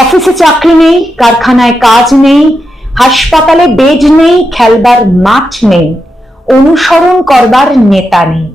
অফিসে চাকরি নেই, কারখানায় কাজ নেই, হাসপাতালে বেড নেই, খেলবার মাঠ নেই, অনুসরণ করবার নেতা নেই।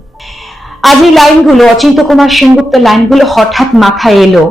আজ এই লাইনগুলো, অচিন্ত কুমার সেনগুপ্ত লাইনগুলো হঠাৎ মাথায় এলো।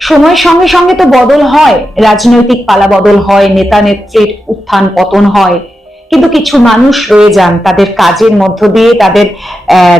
সময়ের সঙ্গে সঙ্গে তো বদল হয়, রাজনৈতিক পালা বদল হয় নেতা নেত্রীর উত্থান পতন হয়। কিন্তু কিছু মানুষ রয়ে যান তাদের কাজের মধ্য দিয়ে, তাদের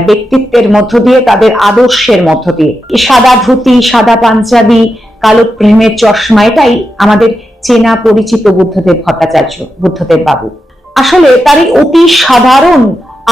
ব্যক্তিত্বের মধ্য দিয়ে, তাদের আদর্শের মধ্য দিয়ে। সাদা ধুতি, সাদা পাঞ্জাবি, কালো প্রেমের চশমা, এটাই আমাদের চেনা পরিচিত বুদ্ধদেব ভট্টাচার্য, বুদ্ধদেব বাবু। আসলে তার এই অতি সাধারণ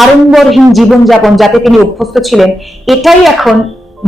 আড়ম্বরহীন জীবনযাপন যাতে তিনি অভ্যস্ত ছিলেন, এটাই এখন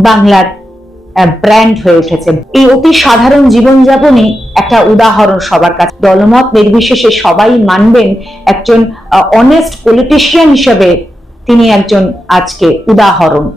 বাংলার ব্র্যান্ড হয়ে উঠেছে। এই অতি সাধারণ জীবনযাপনই একটা উদাহরণ সবার কাছে। দলমত নির্বিশেষে সবাই মানবেন একজন অনেস্ট পলিটিশিয়ান হিসেবে তিনি একজন আজকে উদাহরণ।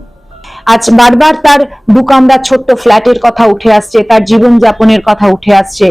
আজ বারবার তার দু কামরা ছোট্ট ফ্ল্যাটের কথা উঠে আসছে তার জীবনযাপনের কথা উঠে আসছে।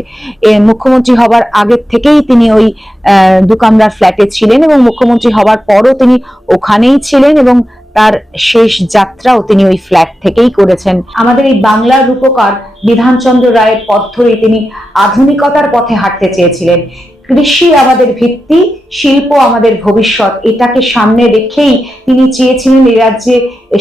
মুখ্যমন্ত্রী হবার আগের থেকেই তিনি ওই আহ, দু ফ্ল্যাটে ছিলেন এবং মুখ্যমন্ত্রী হবার পরও তিনি ওখানেই ছিলেন এবং তার শেষ যাত্রাও তিনি ওই ফ্ল্যাট থেকেই করেছেন। আমাদের এই বাংলার রূপকার বিধানচন্দ্র রায়ের পথ ধরে তিনি আধুনিকতার পথে হাঁটতে চেয়েছিলেন। কৃষি আমাদের ভিত্তি, শিল্প আমাদের ভবিষ্যৎ। এটাকে সামনে রেখেই তিনি চেয়েছিলেন এই রাজ্যে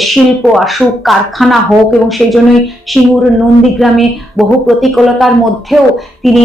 শিল্প আসুক, কারখানা হোক এবং সেই জন্যই সিঙ্গুর নন্দীগ্রামে বহু প্রতিকূলতার মধ্যেও তিনি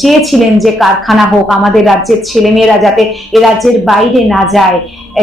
চেয়েছিলেন যে কারখানা হোক, আমাদের রাজ্যের ছেলেমেয়েরা যাতে এ রাজ্যের বাইরে না যায়।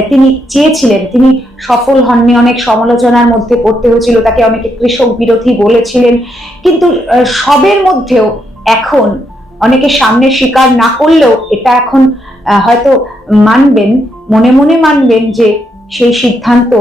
তিনি চেয়েছিলেন, তিনি সফল হননি, অনেক সমালোচনার মধ্যে পড়তে হয়েছিল, তাকে অনেকে কৃষক বিরোধী বলেছিলেন। কিন্তু সবের মধ্যেও এখন অনেকে সামনে স্বীকার না করলেও এটা এখন হয়তো মানবেন, মনে মনে মানবেন যে সেই সিদ্ধান্ত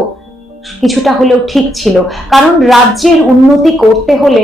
কিছুটা হলেও ঠিক ছিল। কারণ রাজ্যের উন্নতি করতে হলে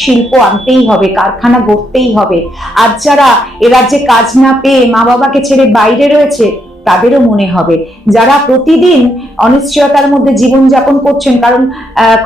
শিল্প আনতেই হবে, কারখানা গড়তেই হবে। আর যারা এ রাজ্যে কাজ না পেয়ে মা বাবাকে ছেড়ে বাইরে রয়েছে তাদেরও মনে হবে। যারা প্রতিদিন অনিশ্চয়তার মধ্যে জীবনযাপন করছেন, কারণ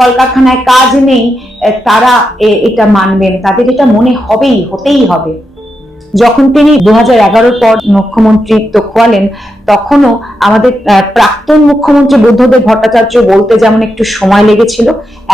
কলকারখানায় কাজ নেই তারা এটা মানবেন। তাদের এটা মনে হবেই, হতেই হবে। যখন তিনি দু হাজার পর মুখ্যমন্ত্রিত্ব খোয়ালেন তখনও আমাদের প্রাক্তন মুখ্যমন্ত্রী বুদ্ধদেব ভট্টাচার্য বলতে যেমন একটু সময় লেগেছিল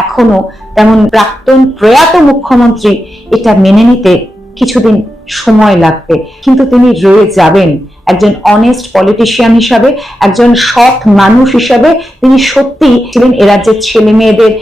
এখনও তেমন প্রাক্তন প্রয়াত মুখ্যমন্ত্রী এটা মেনে নিতে কিছুদিন সময় লাগবে। কিন্তু তিনি রয়ে যাবেন একজন অনেস্ট পলিটিশিয়ান হিসাবে, একজন সৎ মানুষ হিসাবে। তিনি সত্যি ছিলেন এ রাজ্যের ছেলে মেয়েদের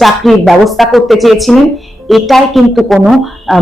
চাকরির ব্যবস্থা করতে চেয়েছিলেন। এটাই কিন্তু কোনো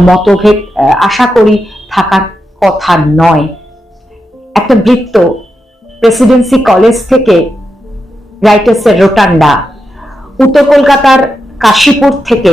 মতভেদ আশা করি থাকার কথা নয়। একটা বৃত্ত প্রেসিডেন্সি কলেজ থেকে রাইটার্সের রোটান্ডা, উত্তর কলকাতার কাশীপুর থেকে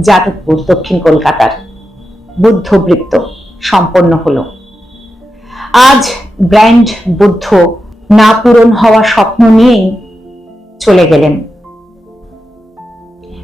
যাদবপুর দক্ষিণ কলকাতার বুদ্ধ বৃত্ত সম্পন্ন হলো। আজ ব্র্যান্ড বুদ্ধ না পূরণ হওয়া স্বপ্ন নিয়েই চলে গেলেন।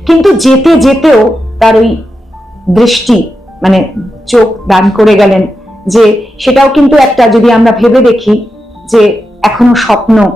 কিন্তু যেতে যেতেও তার ওই দৃষ্টি মানে চোখ দান করে গেলেন যে সেটাও কিন্তু একটা যদি আমরা ভেবে দেখি যে এখনও স্বপ্ন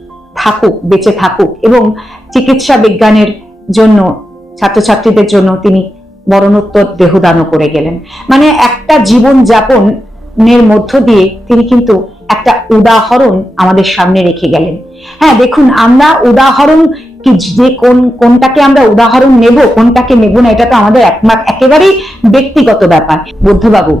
থাকুক, বেঁচে থাকুক এবং চিকিৎসা বিজ্ঞানের জন্য ছাত্রছাত্রীদের জন্য তিনি মরণোত্তর দেহদানও করে গেলেন। মানে একটা জীবন যাপনের মধ্য দিয়ে তিনি কিন্তু একটা উদাহরণ আমাদের সামনে রেখে গেলেন। হ্যাঁ দেখুন, আমরা উদাহরণ কি যে কোন, কোনটাকে আমরা উদাহরণ নেব, কোনটাকে নেব না, এটা তো আমাদের একমাত্র একেবারেই ব্যক্তিগত ব্যাপার। বুদ্ধবাবু,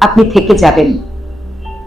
আপনি থেকে যাবেন।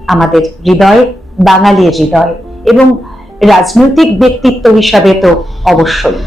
আমাদের হৃদয়ে, বাঙালির হৃদয় এবং রাজনৈতিক ব্যক্তিত্ব হিসাবে তো অবশ্যই।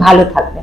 ভালো থাকবেন